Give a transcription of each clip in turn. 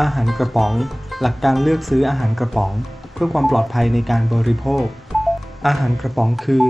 อาหารกระป๋อง หลักการเลือกซื้ออาหารกระป๋อง เพื่อความปลอดภัยในการบริโภค อาหารกระป๋องคือ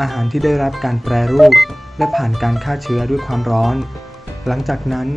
อาหารที่ได้รับการแปรรูป และผ่านการฆ่าเชื้อด้วยความร้อน หลังจากนั้น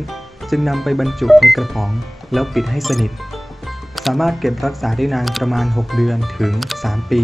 จึงนำไปบรรจุในกระป๋อง แล้วปิดให้สนิท สามารถเก็บรักษาได้นานประมาณ 6 เดือนถึง 3 ปี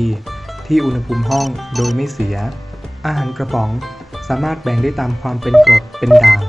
ที่อุณหภูมิห้องโดยไม่เสีย อาหารกระป๋องสามารถแบ่งได้ตามความเป็นกรดเป็นด่าง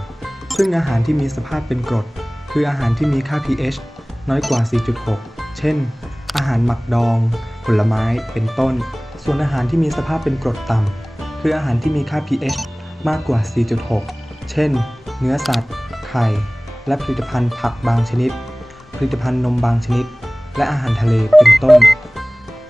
ซึ่งอาหารที่มีสภาพเป็นกรด คืออาหารที่มีค่า pH น้อยกว่า 4.6 เช่น อาหารหมักดอง ผลไม้ เป็นต้น ส่วนอาหารที่มีสภาพเป็นกรดต่ำ คืออาหารที่มีค่า pH มากกว่า 4.6 เช่น เนื้อสัตว์ ไข่ และผลิตภัณฑ์ผักบางชนิด ผลิตภัณฑ์นมบางชนิด และอาหารทะเล เป็นต้น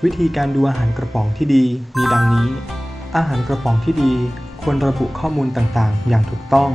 วิธีการดูอาหารกระป๋องที่ดีมีดังนี้ อาหารกระป๋องที่ดีควรระบุข้อมูลต่างๆ อย่างถูกต้อง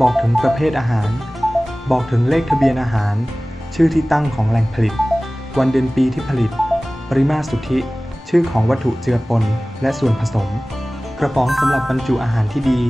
บอกถึงประเภทอาหาร บอกถึงเลขทะเบียนอาหาร ชื่อที่ตั้งของแหล่งผลิต วันเดือนปีที่ผลิต ปริมาตรสุทธิ ชื่อของวัตถุเจือปน และส่วนผสม กระป๋องสำหรับบรรจุอาหารที่ดี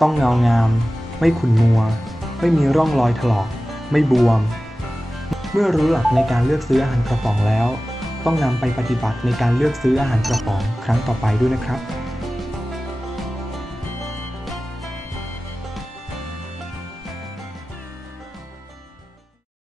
ต้องเงางาม ไม่ขุ่นมัว ไม่มีร่องรอยถลอก ไม่บวม เมื่อรู้หลักในการเลือกซื้ออาหารกระป๋องแล้ว ต้องนำไปปฏิบัติในการเลือกซื้ออาหารกระป๋องครั้งต่อไปด้วยนะครับ